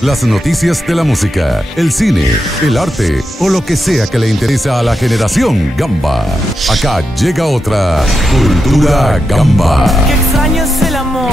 las noticias de la música, el cine, el arte o lo que sea que le interesa a la generación Gamba. Acá llega otra Cultura Gamba. Qué extraño es el amor,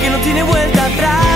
que no tiene vuelta atrás.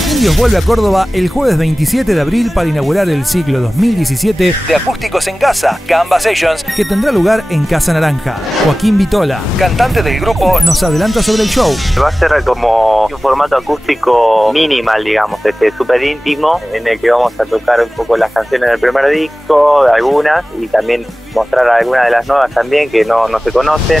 Vuelve a Córdoba el jueves 27 de abril para inaugurar el ciclo 2017 de Acústicos en Casa, Gamba Sessions, que tendrá lugar en Casa Naranja. Joaquín Vitola, cantante del grupo, nos adelanta sobre el show. Va a ser como un formato acústico minimal, digamos, este súper íntimo, en el que vamos a tocar un poco las canciones del primer disco, algunas, y también mostrar algunas de las nuevas también que no, no se conocen.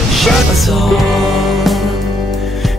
Ya pasó,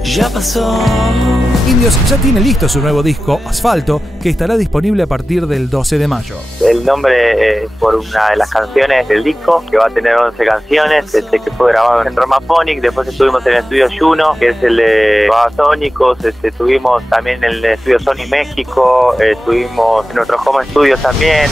ya pasó. Indios ya tiene listo su nuevo disco, Asfalto, que estará disponible a partir del 12 de mayo. El nombre es por una de las canciones del disco, que va a tener 11 canciones, este, que fue grabado en Romaphonic, después estuvimos en el estudio Juno, que es el de Babasónicos, este, estuvimos también en el estudio Sony México, eh, estuvimos en otros home studios también.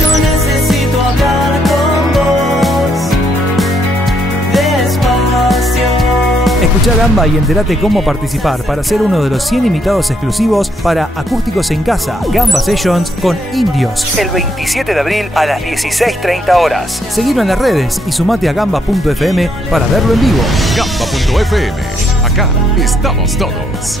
Escucha Gamba y entérate cómo participar para ser uno de los 100 invitados exclusivos para Acústicos en Casa, Gamba Sessions con Indios, el 27 de abril a las 16.30 horas. Seguilo en las redes y sumate a gamba.fm para verlo en vivo. Gamba.fm. Acá estamos todos.